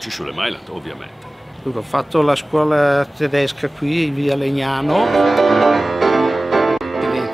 sulle Mailand, ovviamente. Ho fatto la scuola tedesca qui, via Legnano.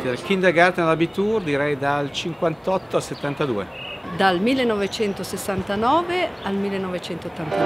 Dal kindergarten all'abitur direi dal 58 al 72. Dal 1969 al 1982.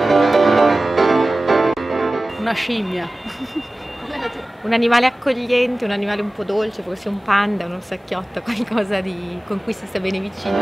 Una scimmia. un animale accogliente, un animale un po' dolce, forse un panda, un orsacchiotto, qualcosa di, con cui si sta bene vicino.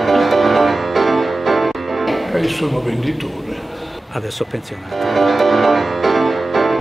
E sono venditore. Adesso pensionato.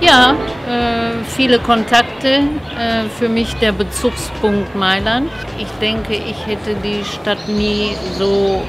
Ja, äh, viele Kontakte, äh, für mich der Bezugspunkt Mailand. Ich denke, ich hätte die Stadt nie so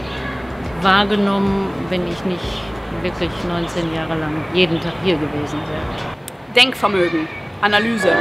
wahrgenommen, wenn ich nicht wirklich 19 Jahre lang jeden Tag hier gewesen wäre. Denkvermögen, Analyse.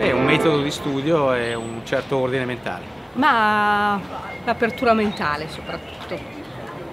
È un metodo di studio e un certo ordine mentale. Ma l'apertura mentale soprattutto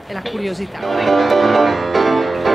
e la curiosità.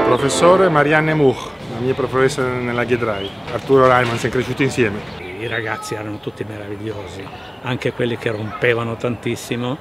Professore Marianne Much, la mia professoressa nella Ghedrai. Arturo Raiman, siamo cresciuti insieme. I ragazzi erano tutti meravigliosi, anche quelli che rompevano tantissimo,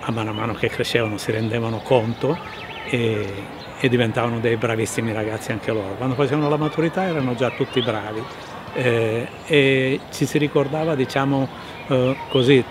a mano a mano che crescevano si rendevano conto e, e diventavano dei bravissimi ragazzi anche loro. Quando facevano la maturità erano già tutti bravi eh, e ci si ricordava, diciamo eh, così,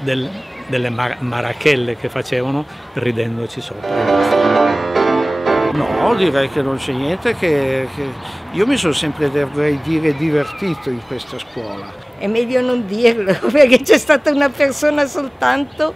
del, delle mar- marachelle che facevano ridendoci sopra. No, direi che non c'è niente che, che... Io mi sono sempre, dovrei dire, divertito in questa scuola. È meglio non dirlo, perché c'è stata una persona soltanto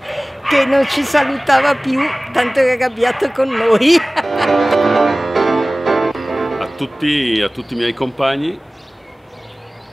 che non ci salutava più, tanto era arrabbiato con noi. A tutti, a tutti i miei compagni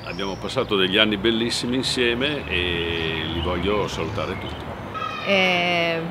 abbiamo passato degli anni bellissimi insieme e li voglio salutare tutti. Eh,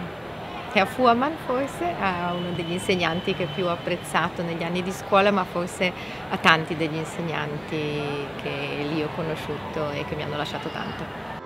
Herr Fuhrmann forse, a uno degli insegnanti che più ho apprezzato negli anni di scuola, ma forse a tanti degli insegnanti che lì ho conosciuto e che mi hanno lasciato tanto.